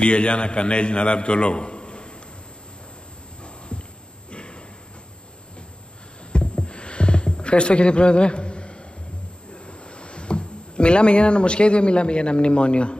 κυρία Ελιάνα Κανέλη να λάβει το λόγο. Ευχαριστώ κύριε Πρόεδρε. Μιλάμε για ένα νομοσχέδιο, μιλάμε για ένα μνημόνιο.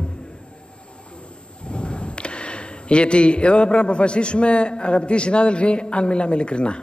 Γιατί εδώ θα πρέπει να αποφασίσουμε, αγαπητοί συνάδελφοι, αν μιλάμε ειλικρινά.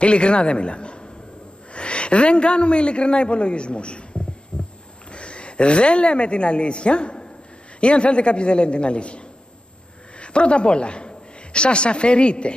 Ειλικρινά δεν μιλάμε. Δεν κάνουμε ειλικρινά υπολογισμούς. Δεν λέμε την αλήθεια ή αν θέλετε κάποιοι δεν λένε την αλήθεια. Πρώτα απ' όλα, σας αφαιρείτε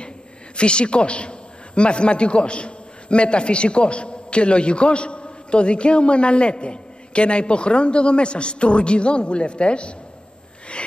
φυσικός, μαθηματικός, μεταφυσικός και λογικός το δικαίωμα να λέτε και να υποχρεώνετε εδώ μέσα στουργιδών βουλευτές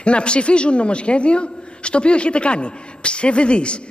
να ψηφίζουν νομοσχέδιο στο οποίο έχετε κάνει ψευδείς,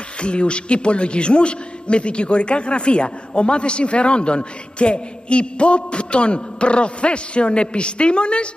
άθλιους υπολογισμούς με δικηγορικά γραφεία, ομάδες συμφερόντων και υπόπτων προθέσεων επιστήμονες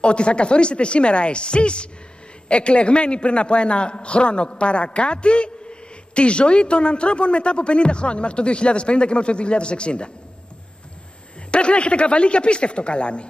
ότι θα καθορίσετε σήμερα εσείς εκλεγμένοι πριν από ένα χρόνο παρακάτι τη ζωή των ανθρώπων μετά από 50 χρόνια μέχρι το 2050 και μέχρι το 2060 πρέπει να έχετε καβαλεί και απίστευτο καλάμι.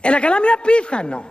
Ένα καλάμι απίθανο.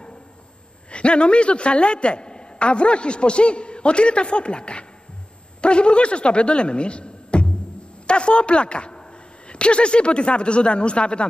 Να νομίζετε ότι θα λέτε αυρόχης ποσή ότι είναι τα φόπλακα. Πρωθυπουργός σας το είπε, το λέμε εμείς. Τα φόπλακα. Ποιος σας είπε ότι θα άβετε ζωντανούς, θα άβετε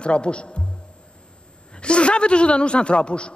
ανθρώπους Θάβετε ζωντανούς ανθρώπους.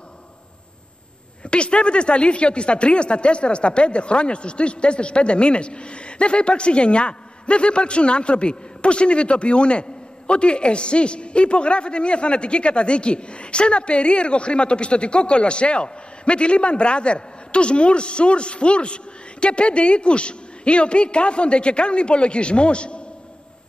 Πιστεύετε στα αλήθεια ότι στα τρία, στα τέσσερα, στα πέντε χρόνια, στους τρεις, τέσσερις, πέντε μήνες δεν θα υπάρξει γενιά, δεν θα υπάρξουν άνθρωποι που συνειδητοποιούν ότι εσείς υπογράφετε μια θανατική καταδίκη σε ένα περίεργο χρηματοπιστωτικό κολοσσέο με τη Lehman Brothers, τους Μουρς, Σουρς, Φουρς και πέντε οίκους οι οποίοι κάθονται και κάνουν υπολογισμούς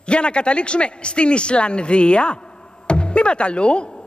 για να καταλήξουμε στην Ισλανδία. Μην παταλού.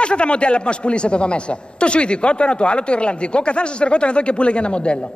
Άστα τα μοντέλα που μας πουλήσατε εδώ μέσα. Το σουηδικό, το ένα το άλλο, το ιρλανδικό. Καθάρα σας ερχόταν εδώ και πουλέγε ένα μοντέλο.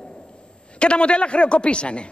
Και τα μοντέλα χρεοκοπήσανε.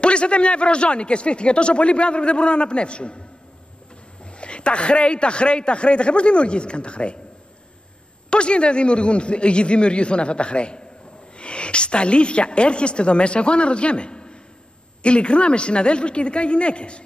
Πουλήσατε μια ευρωζώνη και σφίχτηκε τόσο πολύ που οι άνθρωποι δεν μπορούν να αναπνεύσουν. Τα χρέη, τα χρέη, τα χρέη, τα χρέη. Πώς δημιουργήθηκαν τα χρέη; Πώς γίνεται να δημιουργηθούν, δημιουργηθούν αυτά τα χρέη; Στα αλήθεια έρχεστε εδώ μέσα, εγώ αναρωτιέμαι. Ειλικρινά με συναδέλφους και ειδικά γυναίκες.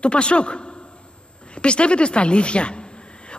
Του Πασόκ. Πιστεύετε στα αλήθεια;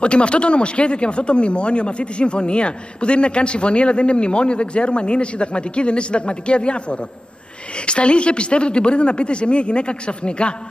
Ότι με αυτό το νομοσχέδιο και με αυτό το μνημόνιο, με αυτή τη συμφωνία, που δεν είναι καν συμφωνία, αλλά δεν είναι μνημόνιο, δεν ξέρουμε αν είναι συνταγματική, δεν είναι συνταγματική, αδιάφορο. Στα αλήθεια πιστεύετε ότι μπορείτε να πείτε σε μια γυναίκα ξαφνικά,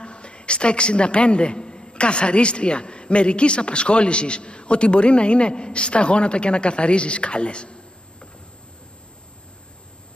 στα 65, καθαρίστρια μερικής απασχόλησης, ότι μπορεί να είναι στα γόνατα και να καθαρίζεις σκάλες.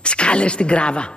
Σκάλες στην κράβα.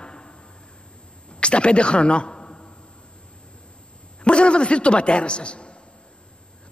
65 χρονών. Μπορείτε να φανταστείτε τον πατέρα σας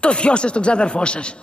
το θειό σας, τον ξάδερφό σας.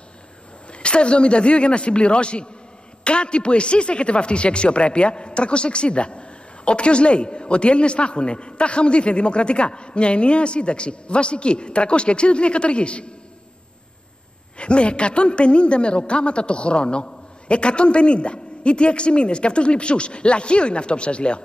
Στα 72 για να συμπληρώσει κάτι που εσείς έχετε βαφτίσει αξιοπρέπεια, 360. Όποιος λέει ότι οι Έλληνες θα έχουν, τα είχαμε δίθεν δημοκρατικά, μια ενιαία σύνταξη, βασική, 360 την έχει καταργήσει. Με 150 μεροκάματα το χρόνο, 150, είτε 6 μήνες και αυτούς λυψού. Λαχείο είναι αυτό που σας λέω.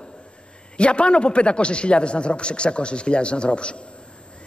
Για πάνω από 500.000 ανθρώπους, 600.000 ανθρώπους.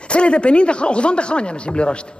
Θέλετε 50, 80 χρόνια να συμπληρώσετε.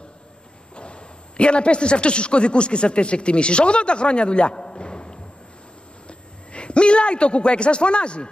Για να πέστε σε αυτούς τους κωδικούς και σε αυτές τις εκτιμήσεις. 80 χρόνια δουλειά. Μιλάει το κουκουέ και σας φωνάζει.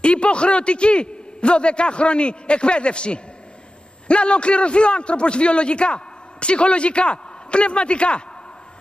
Υποχρεωτική 12χρονη εκπαίδευση. Να ολοκληρωθεί ο άνθρωπος βιολογικά, ψυχολογικά, πνευματικά.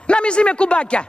Να μην ζει με κουμπάκια.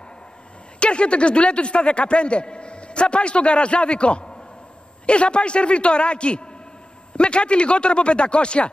Και έρχεται και του λέτε ότι στα 15 θα πάει στον καραζάδικο ή θα πάει σερβιτοράκι με κάτι λιγότερο από 500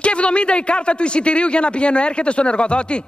και 70 η κάρτα του εισιτηρίου για να πηγαίνω έρχεται στον εργοδότη.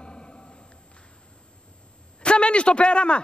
Θα μένεις στο πέραμα.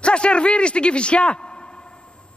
Θα σερβίρεις στην Κηφισιά.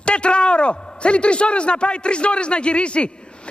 Τετράωρο. Θέλει τρεις ώρες να πάει, τρεις ώρες να γυρίσει.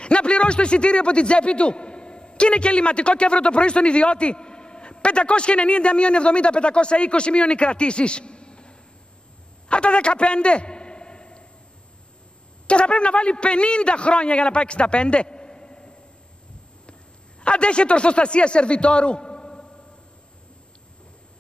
Να πληρώσει το εισιτήριο από την τσέπη του. Και είναι και λιματικό και έβρε το πρωί στον ιδιώτη. 590 μείον 70, 520 μείον οι κρατήσεις. Από τα 15. Και θα πρέπει να βάλει 50 χρόνια για να πάει 65. Αντέχετε ορθοστασία σερβιτόρου.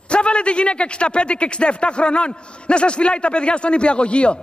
Θα βάλετε γυναίκα 65 και 67 χρονών να σας φυλάει τα παιδιά στον υπηαγωγείο.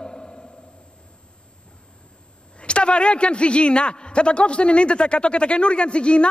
Στα βαρέα και ανθυγίνα θα τα κόψετε 90% και τα καινούργια ανθυγίνα.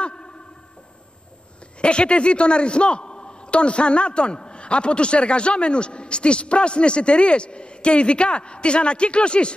Έχετε δει τον αριθμό των θανάτων από τους εργαζόμενους στις πράσινες εταιρείες και ειδικά της ανακύκλωσης;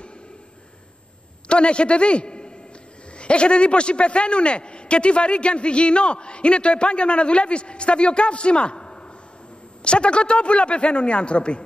Τον έχετε δει; Έχετε δει πως πεθαίνουνε και τι βαρύ και ανθυγιεινό είναι το επάγγελμα να δουλεύεις στα βιοκαύσιμα. Σαν τα κοτόπουλα πεθαίνουν οι άνθρωποι.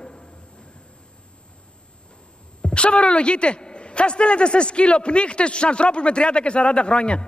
Σοβαρολογείτε. Θα στέλνετε σε σκυλοπνίχτες τους ανθρώπους με 30 και 40 χρόνια.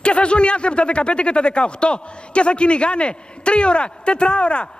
Και θα ζουν οι άνθρωποι τα 15 και τα 18 και θα κυνηγάνε 3 ώρα, 4 ώρα,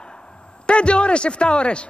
5 ώρες, 7 ώρες.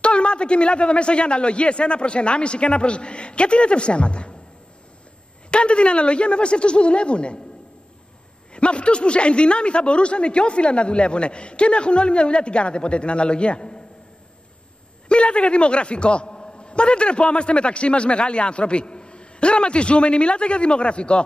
Τολμάτε και μιλάτε εδώ μέσα για αναλογίες, ένα προς ενάμιση και ένα προς... Γιατί λέτε ψέματα; Κάντε την αναλογία με βάση αυτούς που δουλεύουν. Με αυτούς που εν δυνάμει θα μπορούσαν και όφυλα να δουλεύουν και να έχουν όλη μια δουλειά. Την κάνατε ποτέ την αναλογία; Μιλάτε για δημογραφικό. Μα δεν τρεπόμαστε μεταξύ μας μεγάλοι άνθρωποι. Γραμματιζούμενοι, μιλάτε για δημογραφικό.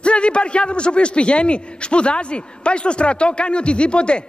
Δηλαδή υπάρχει άνθρωπος ο οποίος πηγαίνει, σπουδάζει, πάει στο στρατό, κάνει οτιδήποτε.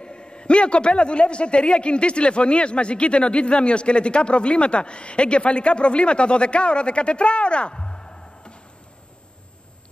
Μία κοπέλα δουλεύει σε εταιρεία κινητής τηλεφωνίας, μαζική τενοντίτιδα, μειοσκελετικά προβλήματα, εγκεφαλικά προβλήματα, 12 ώρα, 14 ώρα.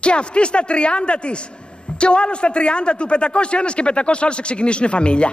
Και αυτή στα 30 της και ο άλλος στα 30 του, 501 και 500 άλλους θα ξεκινήσουν φαμίλια.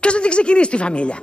Ποιος θα την ξεκινήσει τη φαμίλια;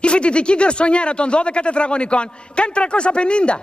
Η φοιτητική γκαρσονιέρα των 12 τετραγωνικών κάνει 350.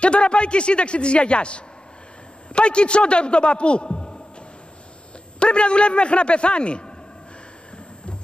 Και τώρα πάει και η σύνταξη της γιαγιάς. Πάει και η τσόντα από τον παππού. Πρέπει να δουλεύει μέχρι να πεθάνει.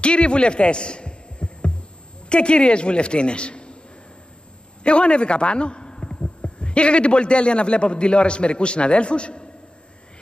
Κύριοι βουλευτές και κυρίες βουλευτίνες, εγώ ανέβηκα πάνω, είχα και την πολυτέλεια να βλέπω από την τηλεόραση μερικούς συναδέλφους,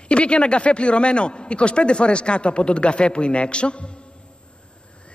υπήρχε και ένα καφέ πληρωμένο 25 φορές κάτω από τον καφέ που είναι έξω,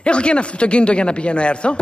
έχω και ένα αυτοκίνητο για να πηγαίνω έρθω,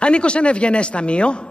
ανήκω σε ένα ευγενές ταμείο,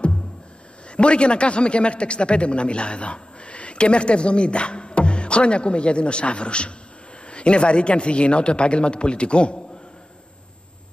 μπορεί και να κάθομαι και μέχρι τα 65 μου να μιλάω εδώ και μέχρι τα 70. Χρόνια ακούμε για δεινοσαύρους. Είναι βαρύ και ανθυγιεινό το επάγγελμα του πολιτικού.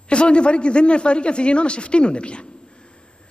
Εδώ είναι βαρύ και δεν είναι βαρύ και ανθυγιεινό να σε φτύνουν πια.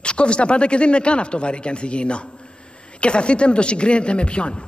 Τους κόβεις τα πάντα και δεν είναι καν αυτό βαρύ και ανθυγιεινό. Και θα θείτε να το συγκρίνετε με ποιον.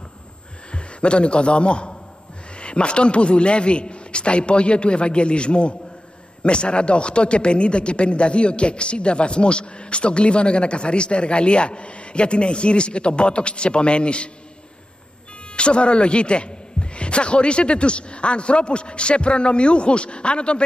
Με τον οικοδόμο. Με αυτόν που δουλεύει στα υπόγεια του Ευαγγελισμού με 48 και 50 και 52 και 60 βαθμούς στον κλίβανο για να καθαρίσει τα εργαλεία για την εγχείρηση και τον μπότοξ της επομένης. Σοβαρολογείτε. Θα χωρίσετε τους ανθρώπους σε προνομιούχους άνω των 55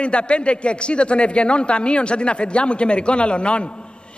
και 60 των ευγενών ταμείων σαν την αφεντιά μου και μερικών αλωνών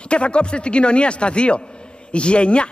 και θα κόψετε την κοινωνία στα δύο. Γενιά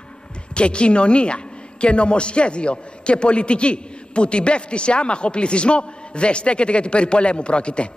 και κοινωνία και νομοσχέδιο και πολιτική που την πέφτει σε άμαχο πληθυσμό δεν στέκεται γιατί περί πολέμου πρόκειται.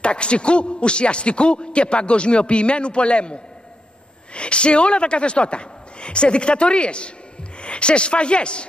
Ταξικού, ουσιαστικού και παγκοσμιοποιημένου πολέμου. Σε όλα τα καθεστώτα, σε δικτατορίες, σε σφαγές,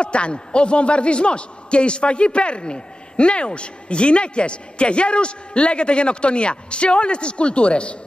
όταν ο βομβαρδισμός και η σφαγή παίρνει νέους, γυναίκες και γέρους λέγεται γενοκτονία σε όλες τις κουλτούρες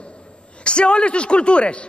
σε όλες τις κουλτούρες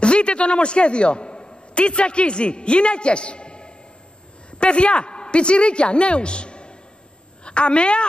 δείτε το νομοσχέδιο τι τσακίζει γυναίκες. Παιδιά, πιτσιρίκια, νέους. Αμαία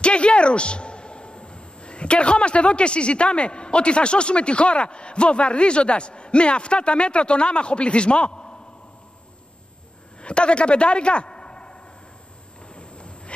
και γέρους. Και ερχόμαστε εδώ και συζητάμε ότι θα σώσουμε τη χώρα βομβαρδίζοντας με αυτά τα μέτρα τον άμαχο πληθυσμό. Τα δεκαπεντάρικα.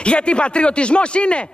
Γιατί πατριωτισμός είναι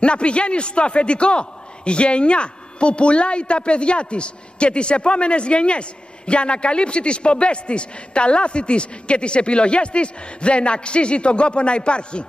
να πηγαίνεις στο αφεντικό γενιά που πουλάει τα παιδιά της και τις επόμενες γενιές για να καλύψει τις πομπές της, τα λάθη της και τις επιλογές της δεν αξίζει τον κόπο να υπάρχει.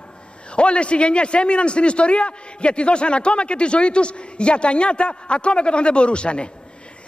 Όλες οι γενιές έμειναν στην ιστορία γιατί δώσαν ακόμα και τη ζωή τους για τα νιάτα ακόμα και όταν δεν μπορούσανε.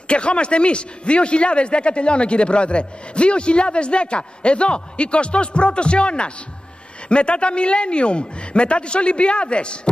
Και ερχόμαστε εμείς 2010 τελειώνω κύριε Πρόεδρε 2010 εδώ 21ος αιώνας μετά τα Millennium μετά τις Ολυμπιάδες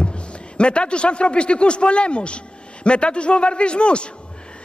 μετά τους ανθρωπιστικούς πολέμους μετά τους βομβαρδισμούς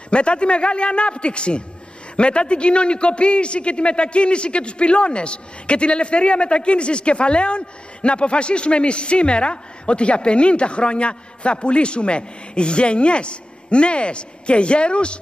μετά τη μεγάλη ανάπτυξη μετά την κοινωνικοποίηση και τη μετακίνηση και τους πυλώνες και την ελευθερία μετακίνησης κεφαλαίων να αποφασίσουμε εμείς σήμερα ότι για 50 χρόνια θα πουλήσουμε γενιές νέες και γέρους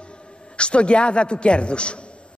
στον κεάδα του κέρδους.